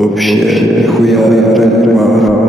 Вообще, нихуя не понимаю.